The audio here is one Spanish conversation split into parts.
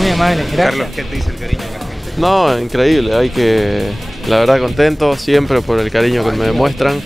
Muy amable, gracias. Carlos, ¿qué te dice el cariño de la gente? No, increíble, hay que, la verdad contento siempre por el cariño que me demuestran.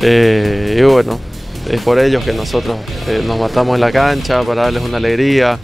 Eh, y bueno, es por ellos que nosotros eh, nos matamos en la cancha para darles una alegría,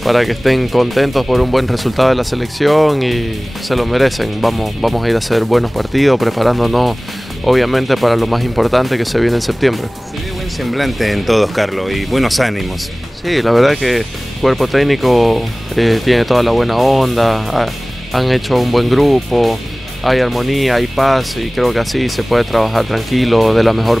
para que estén contentos por un buen resultado de la selección y se lo merecen. Vamos, vamos a ir a hacer buenos partidos, preparándonos obviamente para lo más importante que se viene en septiembre. Se ve buen semblante en todos, Carlos, y buenos ánimos. Sí, la verdad que cuerpo técnico eh, tiene toda la buena onda, ha- han hecho un buen grupo, hay armonía, hay paz y creo que así se puede trabajar tranquilo, de la mejor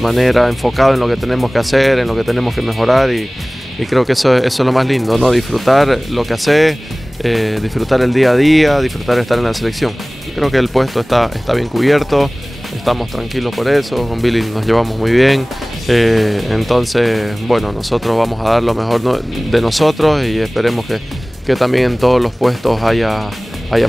manera, enfocado en lo que tenemos que hacer, en lo que tenemos que mejorar y, y creo que eso, eso es lo más lindo, ¿no? disfrutar lo que hace, eh, disfrutar el día a día, disfrutar estar en la selección. Creo que el puesto está, está bien cubierto, estamos tranquilos por eso, con Billy nos llevamos muy bien. eh, entonces, bueno, nosotros vamos a dar lo mejor de nosotros y esperemos que, que también en todos los puestos haya, haya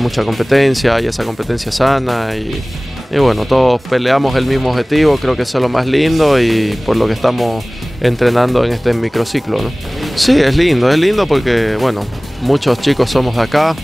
mucha competencia, haya esa competencia sana y, y bueno, todos peleamos el mismo objetivo, creo que eso es lo más lindo y por lo que estamos entrenando en este microciclo. ¿no? Sí, es lindo, es lindo porque, bueno, muchos chicos somos de acá.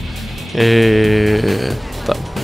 eh,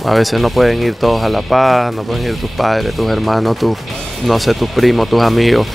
a veces no pueden ir todos a La Paz, no pueden ir tus padres, tus hermanos, tus, no sé, tus primos, tus amigos.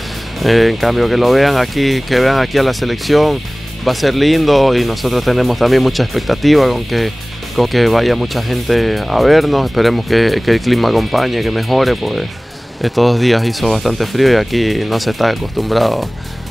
Eh, en cambio, que lo vean aquí, que vean aquí a la selección, va a ser lindo y nosotros tenemos también mucha expectativa con que, con que vaya mucha gente a vernos. Esperemos que, que el clima acompañe, que mejore, pues estos dos días hizo bastante frío y aquí no se está acostumbrado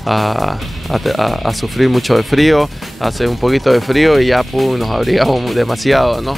a, a a sufrir mucho de frío. Hace un poquito de frío y ya pum, nos abrigamos demasiado, ¿no?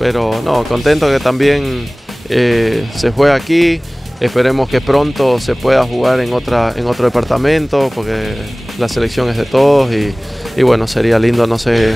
Pero no, contento que también eh, se juega aquí. Esperemos que pronto se pueda jugar en, otra, en otro departamento, porque la selección es de todos y, y bueno, sería lindo, no sé,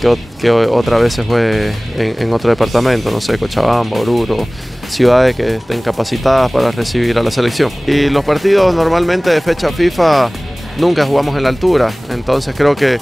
que, que otra vez se juegue en otro departamento, no sé, Cochabamba, Oruro, ciudades que estén capacitadas para recibir a la selección. Y los partidos normalmente de fecha FIFA nunca jugamos en la altura, entonces creo que,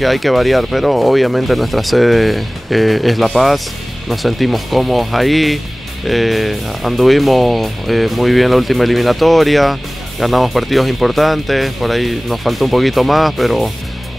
que hay que variar, pero obviamente nuestra sede eh, es La Paz, nos sentimos cómodos ahí, eh, anduvimos eh, muy bien la última eliminatoria, ganamos partidos importantes, por ahí nos faltó un poquito más, pero,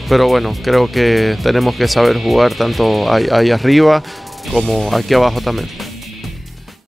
pero bueno, creo que tenemos que saber jugar tanto ahí, ahí arriba como aquí abajo también.